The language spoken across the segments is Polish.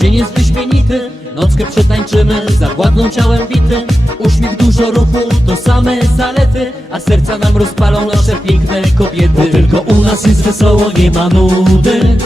dzień jest wyśmienity Nockę przetańczymy, zawładną ciałem bity. Uśmiech, dużo ruchu, to same zalety A serca nam rozpalą nasze piękne kobiety. Bo tylko u nas jest wesoło, nie ma nudy.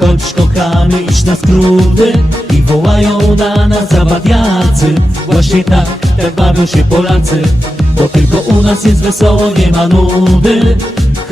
Choć kochamy iść na skróty. I wołają na nas zawadiacy. Właśnie tak, tak bawią się Polacy. Bo tylko u nas jest wesoło, nie ma nudy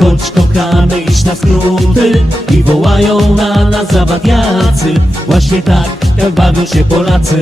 Choć kochamy iść na skróty I wołają na nas zawadiacy Właśnie tak, tak bawią się Polacy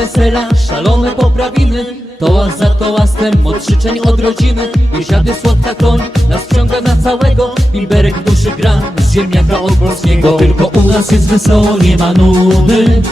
wesela, szalone poprawiny. Tołas za tołastem, od życzeń od rodziny. Jesiady słodka koń, nas wciąga na całego. Bimberek duszy gra, z ziemniaka od polskiego Tylko u nas jest wesoło, nie ma nudy.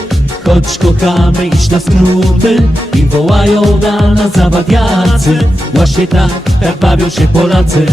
Choć kochamy iść na skróty I wołają na nas zawadiacy. Właśnie tak, tak bawią się Polacy.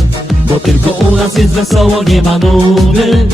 Bo tylko u nas jest wesoło, nie ma nudy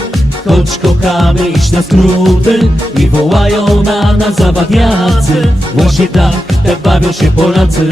Choć kochamy iść na skróty I wołają na nas zawadniacy Właśnie tak, tak bawią się Polacy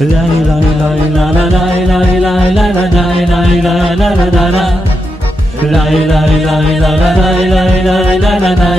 la la la la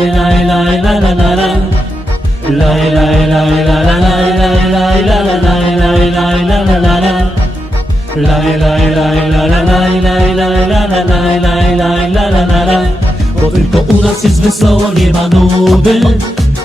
bo tylko u nas jest wesoło, nie ma nudy.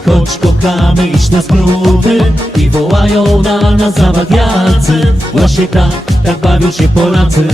Choć kochamy iść na skróty I wołają na nas zawadiacy Właśnie tak, tak bawią się Polacy.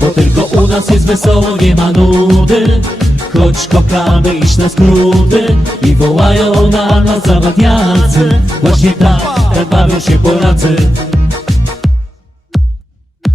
Bo tylko u nas jest wesoło, nie ma nudy Choć kochamy iść na skróty I wołają na nas zawadiacy Właśnie tak, tak bawią się Polacy.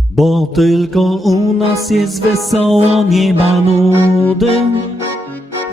Bo tylko u nas jest wesoło, nie ma nudy.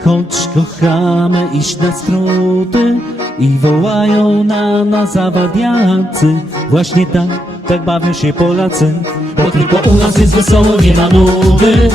Choć kochamy iść na skróty I wołają na nas zawadiacy Właśnie tak, tak bawią się Polacy. Bo tylko u nas jest wesoło, nie ma nudy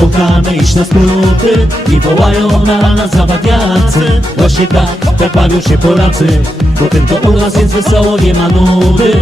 Kochamy iść na skróty I wołają na nas zawadiacy. Właśnie tak, tak bawią się Polacy Bo tylko u nas jest wesoło, nie ma nudy.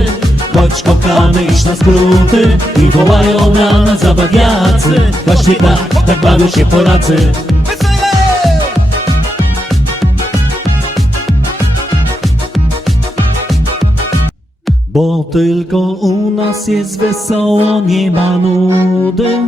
Choć kochamy iść na skróty I wołają na nas zawadiacy. Właśnie tak, tak bawią się Polacy. Bo tylko u nas jest wesoło, nie ma nudy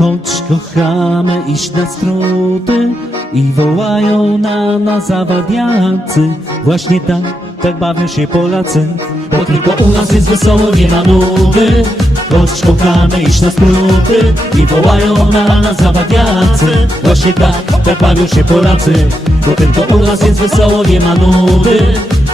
Choć kochamy iść na skróty I wołają na nas zawadiacy Właśnie tak, tak bawią się Polacy Bo tylko u nas jest wesoło, nie ma nudy. Choć kochamy iść na skróty I wołają na nas zawadiacy Właśnie tak, tak bawią się Polacy Bo tylko u nas jest wesoło, nie ma nudy.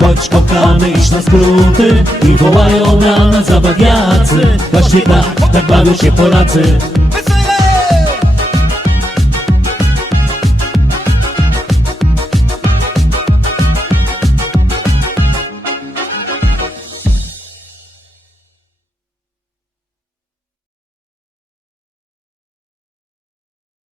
Choć kochamy iść na skróty I wołają na nas zawadiacy Właśnie tak, tak bawią się Polacy